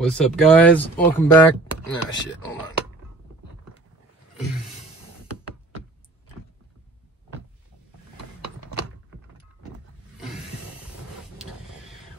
What's up, guys? Welcome back. Ah, shit, hold on.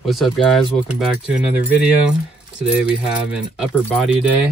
What's up, guys? Welcome back to another video. Today we have an upper body day.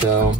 So,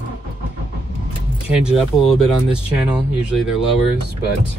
change it up a little bit on this channel. Usually they're lowers, but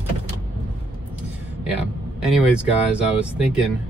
yeah. Anyways, guys, I was thinking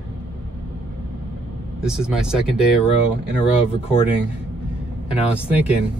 this is my second day a row in a row of recording and I was thinking,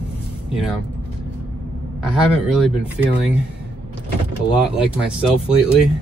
you know, I haven't really been feeling a lot like myself lately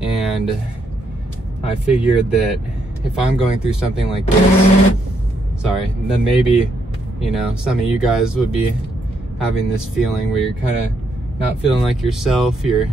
and I figured that if I'm going through something like this, sorry, then maybe, you know, some of you guys would be having this feeling where you're kind of not feeling like yourself, you're,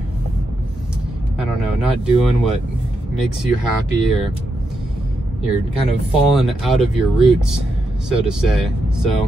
I don't know, not doing what makes you happy or you're kind of falling out of your roots, so to say. So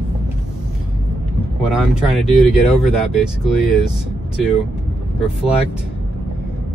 what I'm trying to do to get over that basically is to reflect,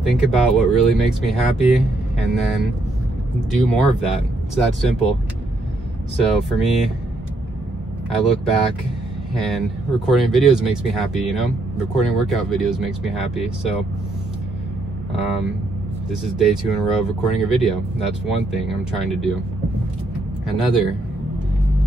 think about what really makes me happy, and then do more of that. It's that simple. So for me, I look back and recording videos makes me happy, you know? Recording workout videos makes me happy. So um, this is day two in a row of recording a video. That's one thing I'm trying to do. Another,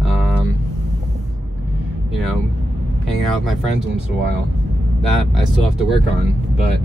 um, you know, hanging out with my friends once in a while. That I still have to work on, but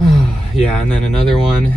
yeah, and then another one.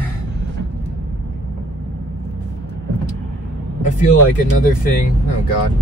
I feel like another thing, oh God,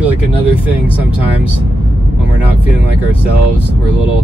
feel like another thing sometimes when we're not feeling like ourselves, we're a little,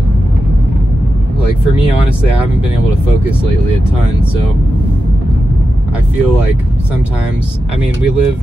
like for me, honestly, I haven't been able to focus lately a ton. So I feel like sometimes, I mean, we live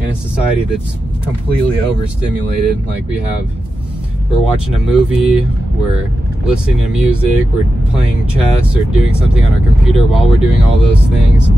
in a society that's completely overstimulated. Like we have, we're watching a movie, we're listening to music, we're playing chess or doing something on our computer while we're doing all those things.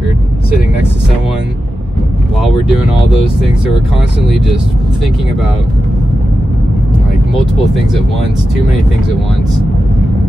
We're sitting next to someone while we're doing all those things. So we're constantly just thinking about like multiple things at once, too many things at once.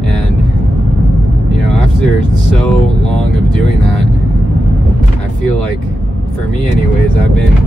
And, you know, after so long of doing that, I feel like, for me anyways, I've been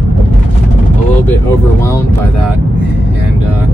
a little bit overwhelmed by that. And, uh,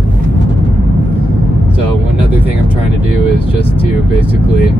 so another thing I'm trying to do is just to basically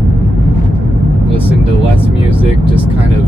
listen to less music, just kind of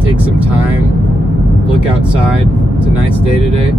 take some time look outside. It's a nice day today.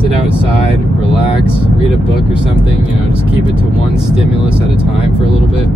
Sit outside, relax, read a book or something. You know, just keep it to one stimulus at a time for a little bit.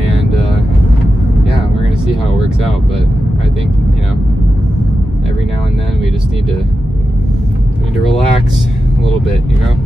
And uh, yeah, we're gonna see how it works out. But I think you know, every now and then we just need to need to relax a little bit. You know,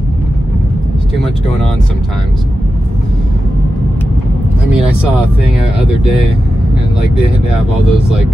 there's too much going on sometimes. I mean, I saw a thing the other day, and like they, they have all those like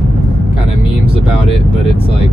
kind of memes about it, but it's like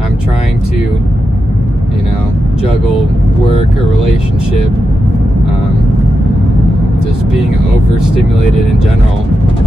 I'm trying to, you know, juggle work or relationship, um, just being overstimulated in general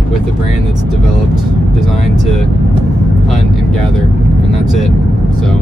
with a brand that's developed, designed to hunt and gather, and that's it. So,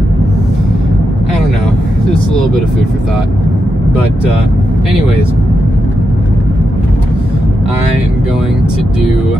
I don't know, just a little bit of food for thought. But, uh, anyways, I'm going to do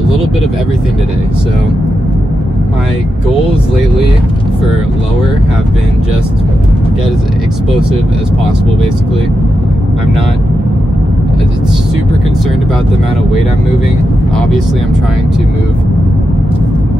a little bit of everything today. So my goals lately for lower have been just get as explosive as possible basically. I'm not super concerned about the amount of weight I'm moving. Obviously I'm trying to move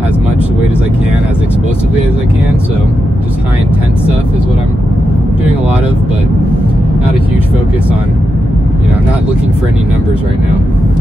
as much weight as I can, as explosively as I can. So just high intense stuff is what I'm doing a lot of, but not a huge focus on, you know, I'm not looking for any numbers right now.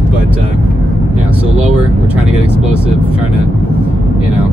But uh, yeah, so lower, we're trying to get explosive, trying to, you know,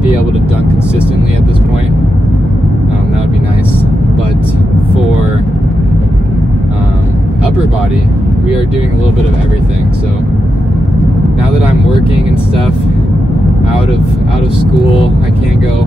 be able to dunk consistently at this point. Um, that would be nice. But for um, upper body, we are doing a little bit of everything. So now that I'm working and stuff out of out of school, I can't go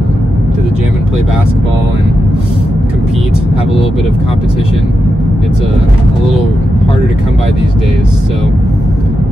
to the gym and play basketball and compete, have a little bit of competition. It's a, a little harder to come by these days. So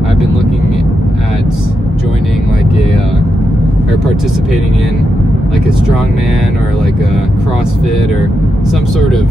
I've been looking at joining like a uh, or participating in like a strongman or like a CrossFit or some sort of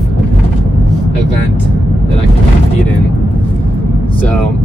event that I can compete in. So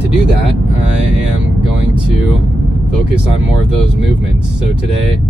to do that, I am going to focus on more of those movements. So today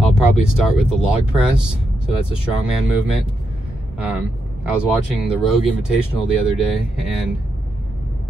I'll probably start with the log press. So that's a strongman movement. Um, I was watching the Rogue Invitational the other day and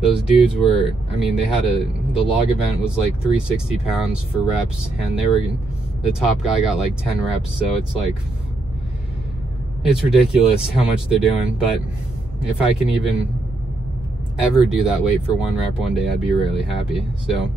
those dudes were, I mean, they had a, the log event was like 360 pounds for reps, and they were, the top guy got like 10 reps. So it's like, it's ridiculous how much they're doing. But if I can even ever do that weight for one rep one day, I'd be really happy. So,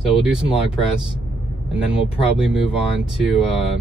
so we'll do some log press, and then we'll probably move on to, uh,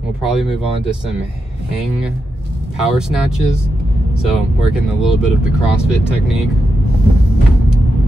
we'll probably move on to some hang power snatches. So working a little bit of the CrossFit technique.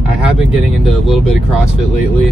I have been getting into a little bit of CrossFit lately.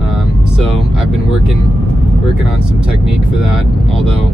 Um, so I've been working working on some technique for that, although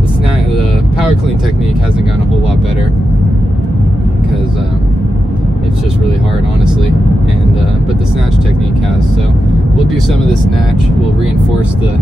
the, snap, the power clean technique hasn't gotten a whole lot better because um, it's just really hard, honestly. And uh, but the snatch technique has. So we'll do some of the snatch. We'll reinforce the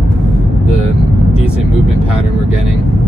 the decent movement pattern we're getting.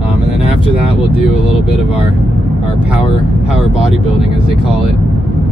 Um, and then after that, we'll do a little bit of our our power power bodybuilding, as they call it.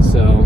So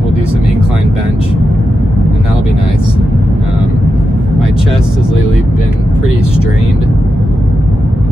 we'll do some incline bench, and that'll be nice. Um, my chest has lately been pretty strained,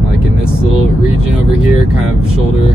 like in this little region over here, kind of shoulder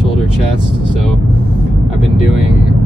shoulder chest. So I've been doing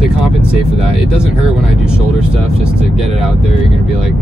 to compensate for that. It doesn't hurt when I do shoulder stuff, just to get it out there. You're gonna be like,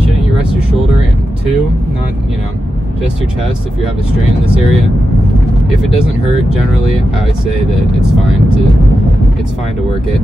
shouldn't you rest your shoulder too? Not, you know, just your chest if you have a strain in this area. If it doesn't hurt, generally, I would say that it's fine to, it's fine to work it.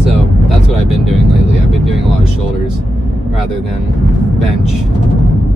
So that's what I've been doing lately. I've been doing a lot of shoulders rather than bench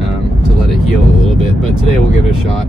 um, to let it heal a little bit. But today we'll give it a shot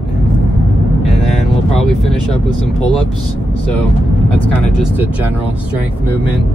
and then we'll probably finish up with some pull-ups so that's kind of just a general strength movement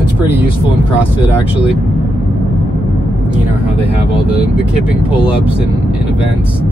it's pretty useful in CrossFit actually you know how they have all the, the kipping pull-ups in, in events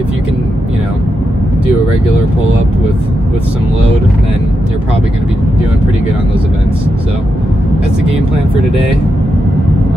if you can you know do a regular pull-up with with some load then you're probably going to be doing pretty good on those events so that's the game plan for today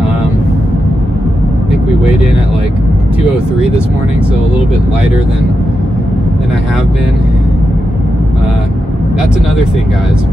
um, I think we weighed in at like 203 this morning so a little bit lighter than than I have been. Uh, that's another thing, guys.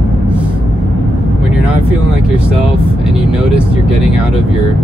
When you're not feeling like yourself and you notice you're getting out of your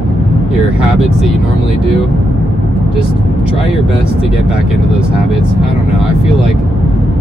your habits that you normally do, just try your best to get back into those habits. I don't know. I feel like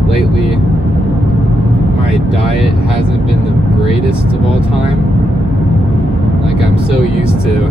lately my diet hasn't been the greatest of all time. Like I'm so used to,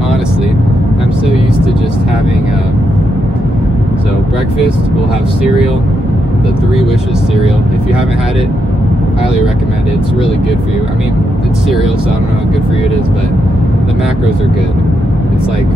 honestly, I'm so used to just having a uh, so breakfast, we'll have cereal, the Three Wishes cereal. If you haven't had it, highly recommend it. It's really good for you. I mean, it's cereal, so I don't know how good for you it is, but the macros are good. It's like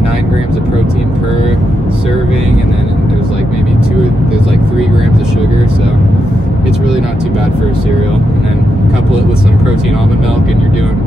nine grams of protein per serving, and then there's like maybe two, there's like three grams of sugar, so it's really not too bad for a cereal. And then couple it with some protein almond milk, and you're doing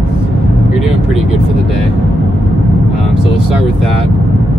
you're doing pretty good for the day. Um, so we'll start with that.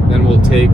Then we'll take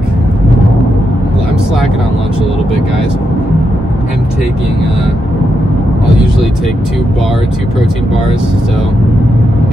I'm slacking on lunch a little bit, guys. I'm taking, uh, I'll usually take two bar, two protein bars, so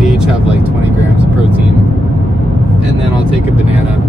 they each have like 20 grams of protein. And then I'll take a banana.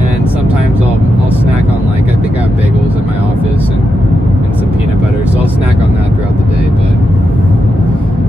And sometimes I'll, I'll snack on like, I think I have bagels in my office and, and some peanut butter, so I'll snack on that throughout the day, but,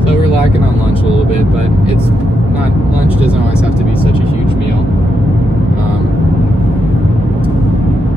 so we're lacking on lunch a little bit, but it's not, lunch doesn't always have to be such a huge meal. Um,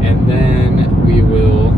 and then we will,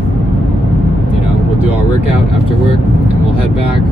you know, we'll do our workout after work, and we'll head back.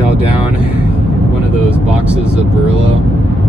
Down one of those boxes of Barilla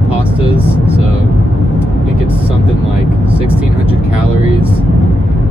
pastas. So I think it's something like 1,600 calories,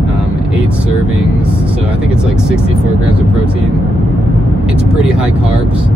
um, eight servings. So I think it's like 64 grams of protein. It's pretty high carbs,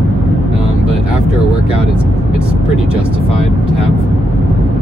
um, but after a workout, it's it's pretty justified to have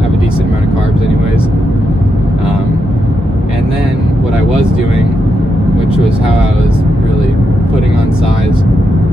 have a decent amount of carbs, anyways. Um, and then what I was doing, which was how I was really putting on size,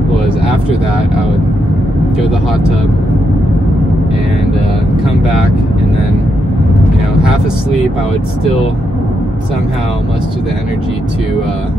was after that I would go to the hot tub and uh, come back, and then you know half asleep I would still somehow muster the energy to uh,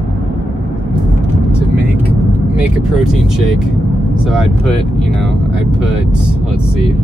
to make make a protein shake. So I'd put you know I'd put let's see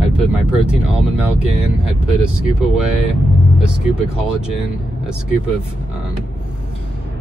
I'd put my protein almond milk in. I'd put a scoop whey, a scoop of collagen, a scoop of um,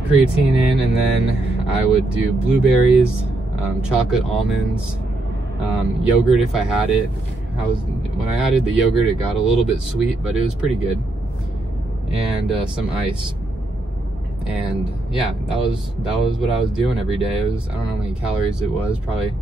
creatine in, and then I would do blueberries, um, chocolate almonds, um, yogurt if I had it. I was when I added the yogurt, it got a little bit sweet, but it was pretty good, and uh, some ice. And yeah, that was that was what I was doing every day. It was I don't know how many calories it was, probably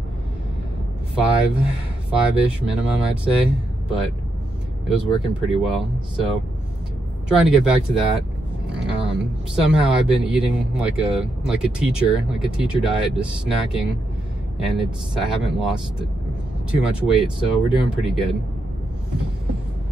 five five ish minimum, I'd say, but it was working pretty well. So trying to get back to that. Um, somehow I've been eating like a like a teacher, like a teacher diet, just snacking, and it's I haven't lost too much weight, so we're doing pretty good.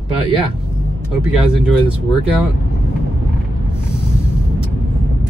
But yeah, hope you guys enjoy this workout.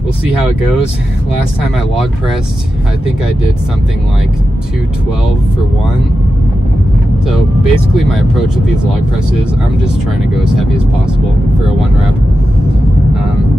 We'll see how it goes. Last time I log pressed, I think I did something like 212 for one. So basically my approach with these log presses, I'm just trying to go as heavy as possible for a one rep. Um,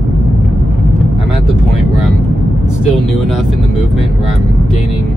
I'm at the point where I'm still new enough in the movement where I'm gaining,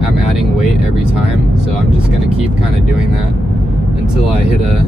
I'm adding weight every time. So I'm just gonna keep kind of doing that until I hit a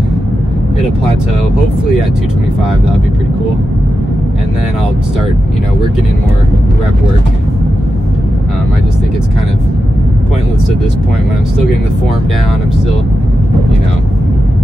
hit a plateau. Hopefully at 225, that would be pretty cool. And then I'll start, you know, working in more rep work. Um, I just think it's kind of pointless at this point when I'm still getting the form down. I'm still, you know,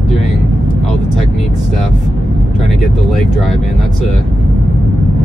doing all the technique stuff, trying to get the leg drive in. That's a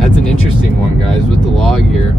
that's an interesting one, guys. With the log, you're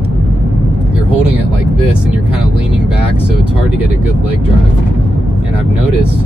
you're holding it like this, and you're kind of leaning back, so it's hard to get a good leg drive. And I've noticed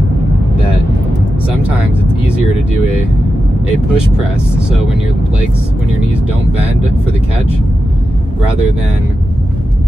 that sometimes it's easier to do a a push press so when your legs when your knees don't bend for the catch rather than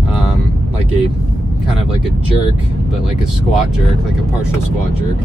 um, like a kind of like a jerk but like a squat jerk like a partial squat jerk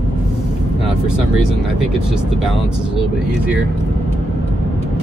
uh, for some reason I think it's just the balance is a little bit easier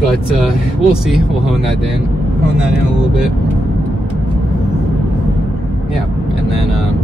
but uh, we'll see. We'll hone that in hone that in a little bit. Yeah and then um,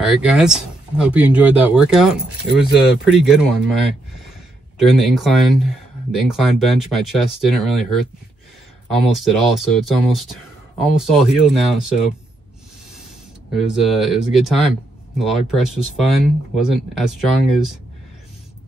All right, guys. Hope you enjoyed that workout. It was a pretty good one. My during the incline, the incline bench, my chest didn't really hurt almost at all. So it's almost almost all healed now. So it was a it was a good time. The log press was fun. wasn't as strong as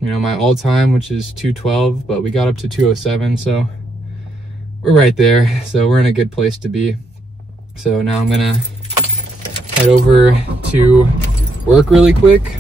you know my all time, which is 212, but we got up to 207. So we're right there. So we're in a good place to be. So now I'm gonna head over to work really quick,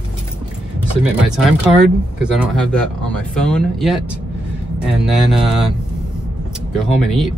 submit my time card because I don't have that on my phone yet, and then uh, go home and eat.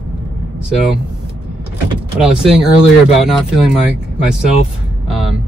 So what I was saying earlier about not feeling my myself, um,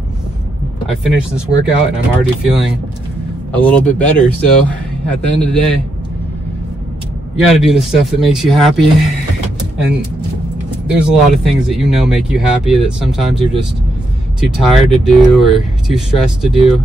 I finished this workout and I'm already feeling a little bit better. So at the end of the day, you got to do the stuff that makes you happy, and there's a lot of things that you know make you happy that sometimes you're just too tired to do or too stressed to do,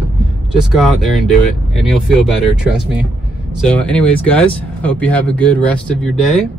just go out there and do it and you'll feel better, trust me. So anyways, guys, hope you have a good rest of your day.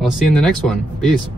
I'll see you in the next one. Peace.